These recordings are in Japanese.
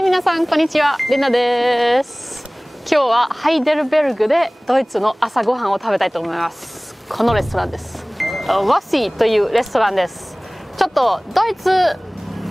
はい皆さんこんにちは。レナです。今日はハイデルベルグでドイツの朝ごはんを食べたいと思います。このレストランです。ワッシーというレストランです。ちょっとドイツ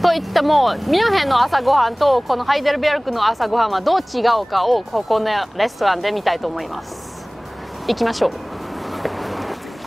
といってもミュンヘンの朝ごはんとこのハイデルベルグの朝ごはんはどう違うかをここのレストランで見たいと思います。行きましょう。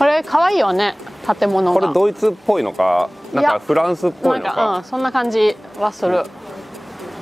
これ可愛いよね。建物こがれドイツっぽいのかなんかフランスっぽいのか、うかん、そんな感じはする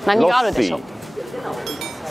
何があるでしょう？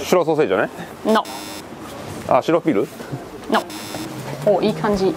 白ソーセージだね No あ白ピル？No おいい感じ。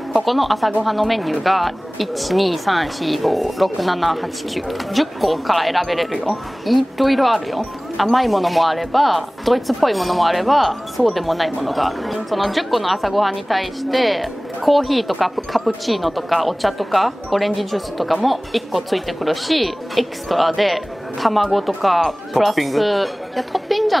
ここの朝ごはんのメニューが12345678910個から選べれるよ。いろいろあるよ甘いものもあればドイツっぽいものもあればそうでもないものがある。その10個の朝ごはんに対してコーヒーとかカプチーノとかお茶とかオレンジジュースとかも1個ついてくるしエクストラで卵とかプラストッピング？いやトッピングじゃ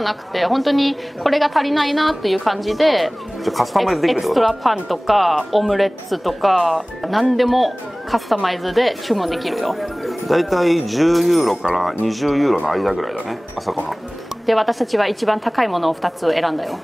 なくて本当にこれが足りないなという感じでじゃあカスタマイズできエクストラパンとかオムレッツとか何でもカスタマイズで注文できるよ。大体10ユーロから20ユーロの間ぐらいだね朝ごはん。で私たちは一番高いものを2つ選んだよ。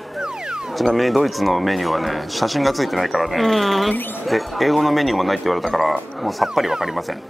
ちなみにドイツのメニューはね写真がついてないからね。で英語のメニューもないって言われたからもうさっぱりわかりません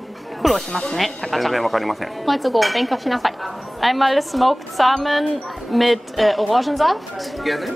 苦労しますねタカちゃん。全然わかりません。Let's go 勉強しなさい。Einmal smoked Samen mit äh, Orangensaft. Gerne.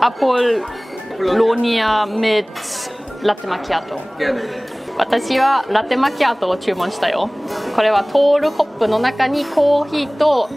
Apollonia mit Latte Macchiato. Gerne. 私はラテマキアートを注文したよ。これはトールコップの中にコーヒーと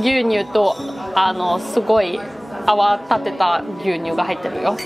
牛乳とあのすごい泡立てた牛乳が入ってるよ。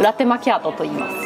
ラテマキアートと言います。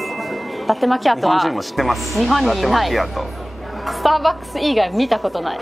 ラテマキアートは日本人も知ってます。日本にいない。ラテマキアートスターバックス以外見たことない。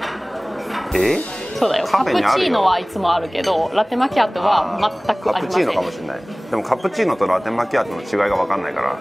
え？そうだよ。カプチーノはいつもあるけどラテマキアートは全くありません。カプチーノかもしれない。でもカプチーノとラテマキアートの違いが分かんないから。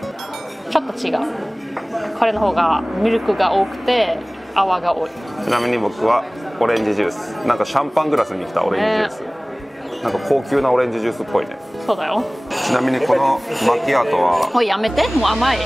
ちょっと違う。これの方がミルクが多くて泡が多い。ちなみに僕はオレンジジュース。なんかシャンパングラスに来たオレンジジュース、なんか高級なオレンジジュースっぽいね。そうだよ。ちなみにこのマキアートはもうやめて。もう甘い。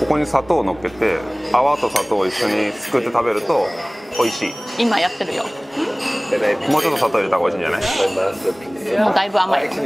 ここに砂糖を乗っけて泡と砂糖を一緒にすくって食べると美味しい。今やってるよ。もうちょっと砂糖入れた方が美味しいんじゃない？もうだいぶ甘い.ちょ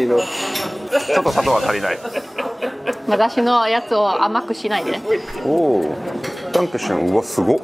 っと砂糖は足りない。私のやつを甘くしないで。おお Danke schön。うわすごっ。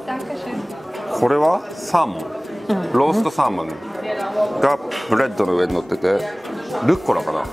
これはサーモン、ローストサーモンがブレッドの上に乗っててルッコラかな、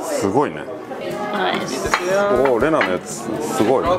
すごいねナイスおおレナのやつすごいダ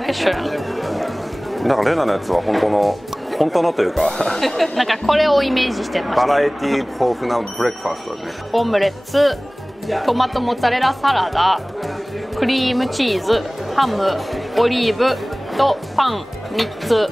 ンケシュなんかレナのやつは本当の本当のというかンなんかこれをイメージしてました。バラエティ豊富なブレックファーストだねオムレツトマトモッツァレラサラダクリームチーズハムオリーブとパン3つ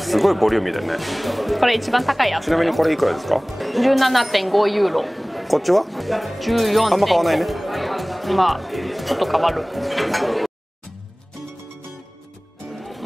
すごいボリューミーだよねこれ一番高いやつ。ちなみにこれいくらですか17.5ユーロこっちは？14.5あんま変わらないね。まあちょっと変わる。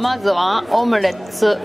まずはオムレツ。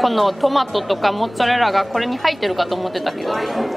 このトマトとかモッツァレラがこれに入ってるかと思ってたけど。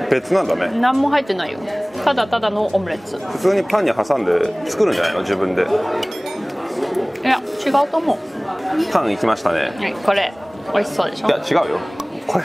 別なんだね。何も入ってないよ。ただただのオムレツ。普通にパンに挟んで作るんじゃないの？自分で。いや違うと思う。パンいきましたね。はいこれ。美味しそうでしょ？いや違うよこれ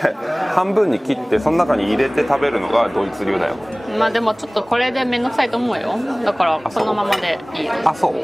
半分に切ってその中に入れて食べるのがドイツ流だよ。まあでもちょっとこれでめんどくさいと思うよ。だからあそのままでいいよあそう？う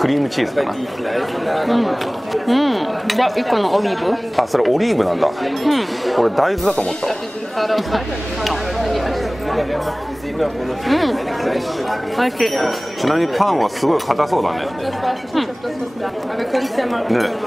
クリームチーズかな？うん。うん。じゃあ1個のオリーブ？あそれオリーブなんだ。俺大豆だと思った 美味しいちなみにパンはすごい硬そうだね。ね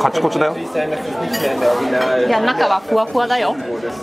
カチコチだよ。いや中はふわふわだよ。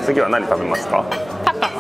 次は何食べますか？タカ。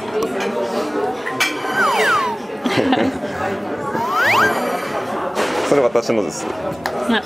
それ私のです。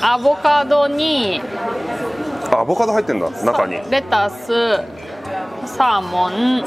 アボカドにあアボカド入ってんだ中に。レタスサーモン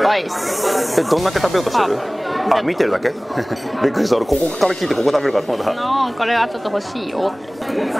スパイスえどんだけ食べようとしてる？ああ見てるだけ？びっくりした。俺ここから聞いてここ食べるかと思ったのこれはちょっと欲しいよ。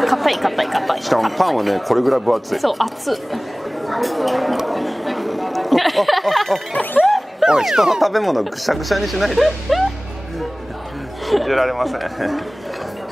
硬い硬い硬い。しかもパンはねこれぐらい分厚い。そう熱いあおい人の食べ物ぐしゃぐしゃにしないで。信じられません。は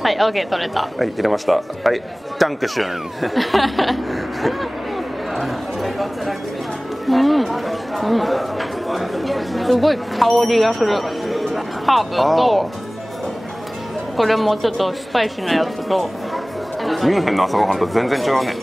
はい OK 取れた。い入れました。はいダンクシュン すごい香りがする。ハーブとこれもちょっとスパイシーなやつと。ミュンヘンの朝ごはんと全然違うね。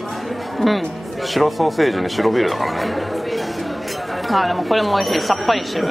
うん。白ソーセージに白ビールだからね。あーでもこれも美味しい。さっぱりしてる。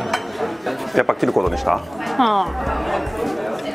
やっぱ切ることにした？は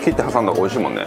切って挟んだ方が美味しいもんね。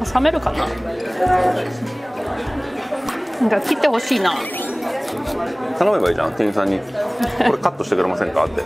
あ冷めるかな？なんか切ってほしいな頼めばいいじゃん店員さんに。これカットしてくれませんかって。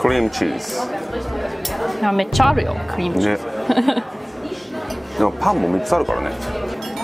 クリームチーズ。いやめっちゃあるよクリームチーね。ズ、でもパンも3つあるからね。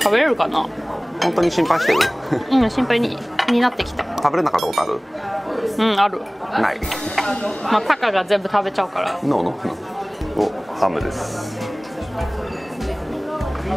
食べれるかな？本当に心配してる？うん心配にになってきた。食べれなかったことある？うんある。ない。まあタカが全部食べちゃうから。ノーノー？ノーおハムです。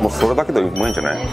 もうそれだけでうまいんじゃない？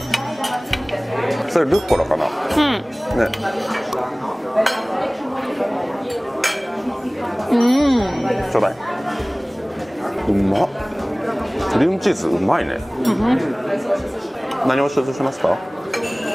それルッコラかな。うん。ね。うん。ちょうだい。うまっ。クリームチーズうまいね、何を一つしますか？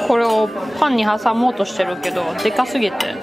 これをパンに挟もうとしてるけどでかすぎて。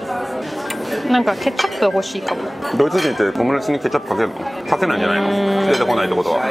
なんかケチャップ欲しいかも。ドイツ人ってオムレツにケチャップかけるの？かけないんじゃないの？出てこないってことは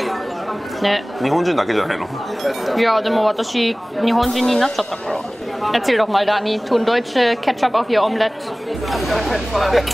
ね日本人だけじゃないのいやでも私日本人になっちゃったから Erzähl doch mal, Dani, tun Deutsche Ketchup auf ihr Omelette?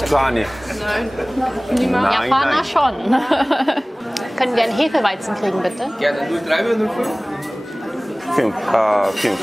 さあに Nein, Japaner nein. schon. Können wir einen Hefeweizen kriegen, bitte? Gerne 03 oder 05? フィンあーフィン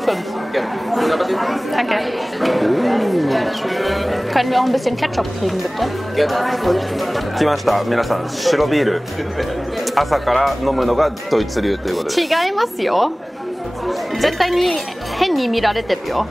05. Gerne. Guten Appetit. Können wir auch ein bisschen Ketchup kriegen, bitte? 来ました皆さん白ビール朝から飲むのがドイツ流ということで違いますよ。絶対に変に見られてるよ。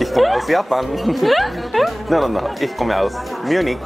Ich komme aus Japan no, no, no. Ich komme aus Munich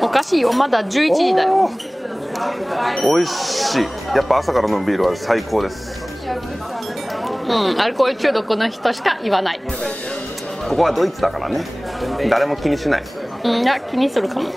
おかしいよ、まだ11時だよ。美味しい。やっぱ朝から飲むビールは最高です。うん、アルコール中毒の人しか言わない。ここはドイツだからね。誰も気にしない。うん、いや、気にするかも。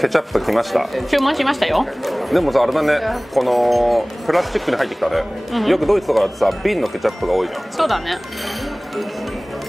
ケチャップ来ました。注文しましたよ。でもさあれだね。このプラスチックに入ってきたね、よくドイツとかだとさ瓶のケチャップが多いじゃん。そうだね。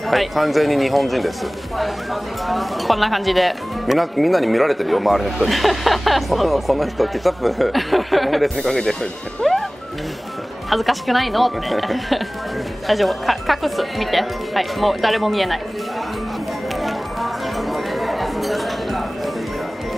はい、はい。完全に日本人です。こんな感じで。みんなみんなに見られてるよ周りの人に。このこの人ケチャップオムレツにかけてるって恥ずかしくないの？って。大丈夫。か隠す。見て。はい。もう誰も見えない。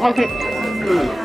おいしいうん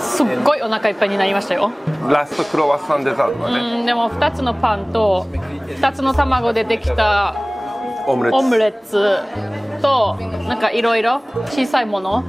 すっごいお腹いっぱいになりましたよ。ラストクロワッサンデザートだね、うん。でも2つのパンと2つの卵でできたオムレツ。オムレツとなんかいろいろ小さいもの？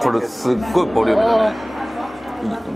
これすっごいボリュームだね。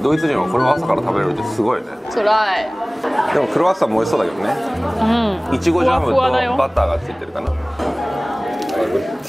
ドイツ人はこれを朝から食べれるってすごいね。つらい。でもクロワッサンも美味しそうだけどね。うん。いちごジャムとバターがついてるかな。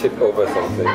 Over something.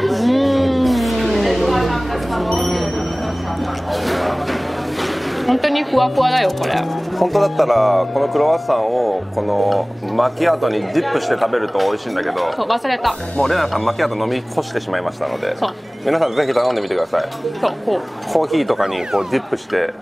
本当にふわふわだよこれ。本当だったらこのクロワッサンをこのマキアートにディップして食べると美味しいんだけどそう忘れた。もうレナさんマキアート飲み干してしまいましたので皆さんぜひ頼んでみてください。そうこう。コーヒーとかにこうディップして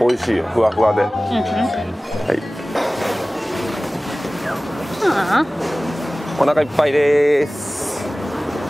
美味しいよふわふわで、はい。あお腹いっぱいです。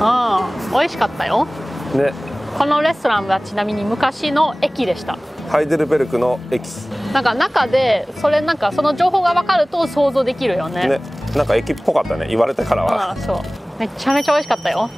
あ美味しかったよ。ねこのレストランはちなみに昔の駅でした。ハイデルベルクの駅。なんか中でそれなんかその情報が分かると想像できるよね。ねなんか駅っぽかったね言われてからは。ああそう。めちゃめちゃ美味しかったよ。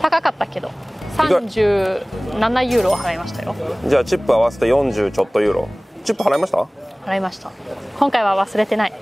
高かったけど。37ユーロ払いましたよ。じゃあチップ合わせて40ちょっとユーロ。チップ払いました？払いました。今回は忘れてない。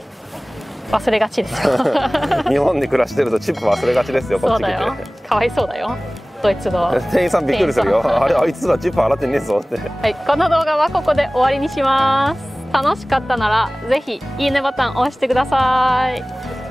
忘れがちですよ。日本に暮らしてるとチップ忘れがちですよこっち来そうだよ。てかわいそうだよドイツの店員さんびっくりするよ。あれあいつらチップ払ってねえぞって。はい、この動画はここで終わりにします。楽しかったならぜひいいねボタン押してください。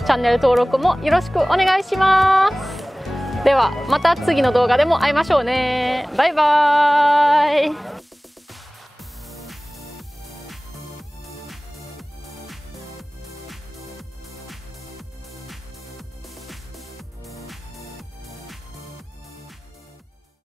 チャンネル登録もよろしくお願いします。ではまた次の動画でも会いましょうね。バイバーイ